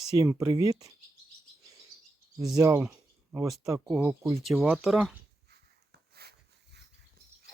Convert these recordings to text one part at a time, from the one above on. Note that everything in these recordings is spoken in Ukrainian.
Всім привіт! Взяв ось такого культиватора.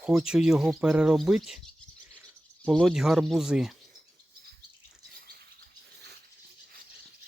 Хочу його переробити, полоть гарбузи.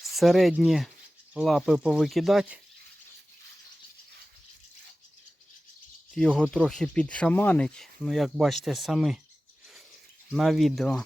Середні лапи повикидати. Його трохи підшаманить, ну як бачите самі на відео.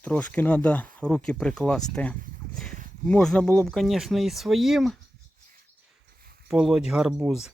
Трошки треба руки прикласти. Можна було б, звісно, і своїм полоть гарбуз.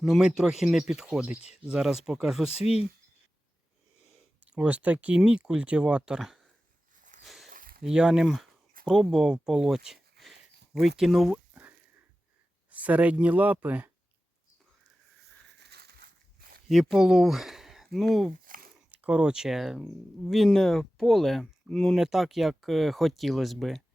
Ну ми трохи не підходить. Зараз покажу свій. Ось такий мій культиватор. Я ним пробував полоть. Викинув середні лапи і полов. Ну, коротше, він поле, ну не так, як е, хотілося би.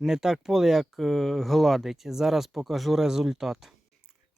Не так поле, як е, гладить. Зараз покажу результат.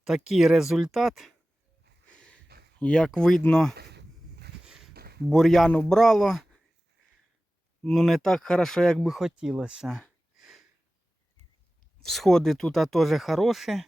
Такий результат, як видно, бур'ян убрало. Ну, не так хорошо, як би хотілося. Всходи тут теж хороші.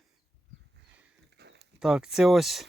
Так, це ось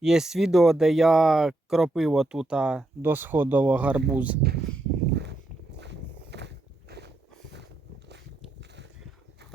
є відео, де я кропив отут до сходового гарбуз.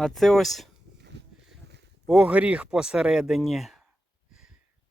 А це ось огріх посередині.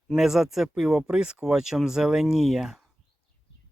Не зацепив оприскувачем, зеленіє.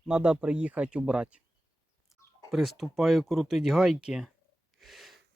Надо приїхати убрати. Приступаю крутить гайки.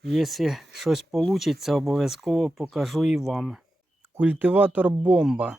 Якщо щось вийде, обов'язково покажу і вам. Культиватор бомба.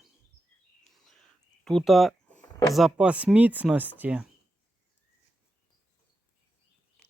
Тут запас міцності.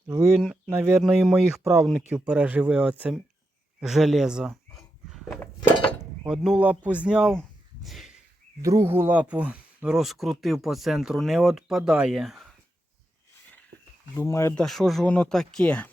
Ви, мабуть, і моїх правників переживе оце железо. Одну лапу зняв, другу лапу розкрутив по центру, не відпадає. Думаю, да що ж воно таке?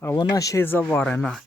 А вона ще й заварена.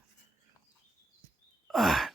Ах,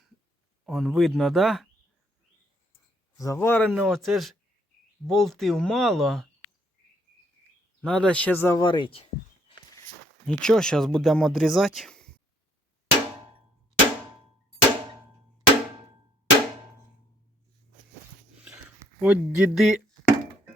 он видно, да? Заварено, оце ж болтів мало. Надо ще заварити. Нічого, зараз будемо відрізати. От діди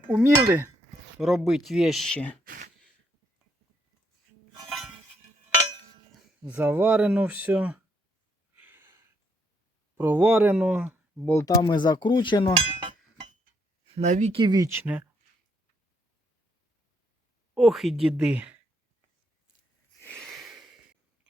уміли робити вещи. Заварено все. Проварено, болтами закручено. Навіки вічне. Ох і діди.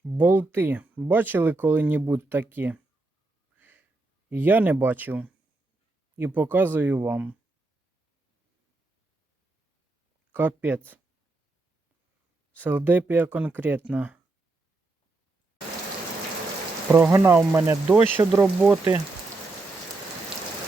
Болти. Бачили коли-небудь такі? Я не бачив. І показую вам. Капець. Селдепія конкретна. Прогнав мене дощ від роботи.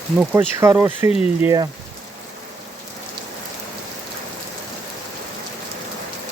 Ну хоч хороший лє.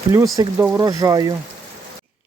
Плюсик до врожаю.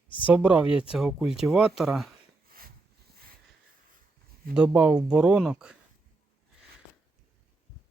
Собрав я цього культиватора. Добавив боронок.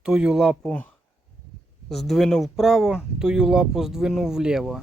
Тую лапу здвинув вправо, тую лапу здвинув вліво.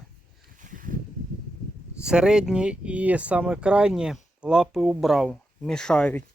Середні і саме крайні лапи убрав, мішають.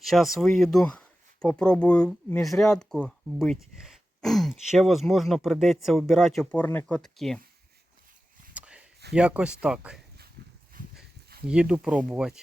Зараз виїду, попробую міжрядку бити. Ще, можливо, прийдеться убирати опорні котки. Якось так. Їду пробувати.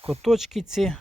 Коточки ці.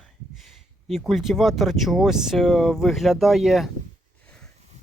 І культиватор чогось е, виглядає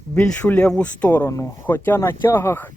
більш у ліву сторону. Хоча на тягах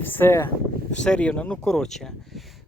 все все рівно. Ну, коротше,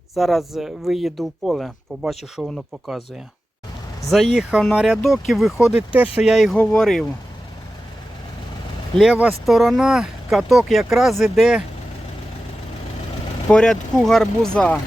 зараз е, виїду в поле, побачу, що воно показує. Заїхав на рядок і виходить те, що я і говорив. Ліва сторона, каток якраз іде по рядку гарбуза.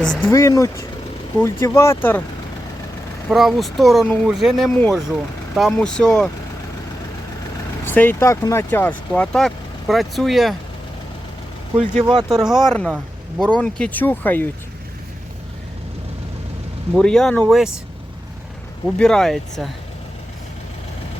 Здвинуть культиватор в праву сторону вже не можу. Там усе, все і так в натяжку. А так працює культиватор гарно, боронки чухають. Бур'ян увесь убирається.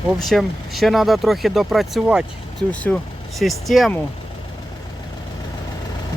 В общем, ще треба трохи допрацювати цю всю систему.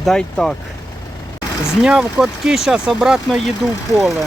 Дай так. Зняв котки, зараз обратно їду в поле.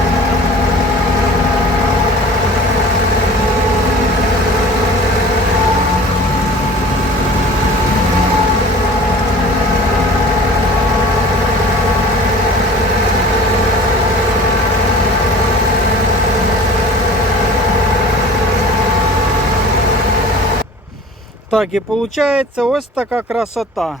Так, і виходить ось така красота.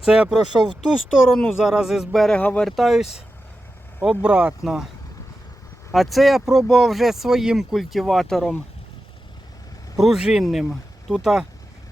Це я пройшов в ту сторону, зараз із берега вертаюсь обратно. А це я пробував вже своїм культиватором пружинним. Тут, а,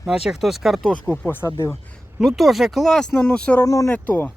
наче хтось картошку посадив. Ну теж класно, але все одно не то.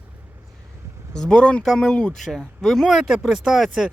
З боронками лучше. Ви можете представитися,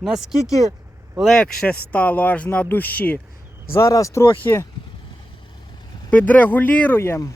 наскільки легше стало аж на душі. Зараз трохи підрегулюємо,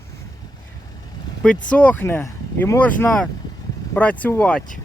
підсохне і можна працювати.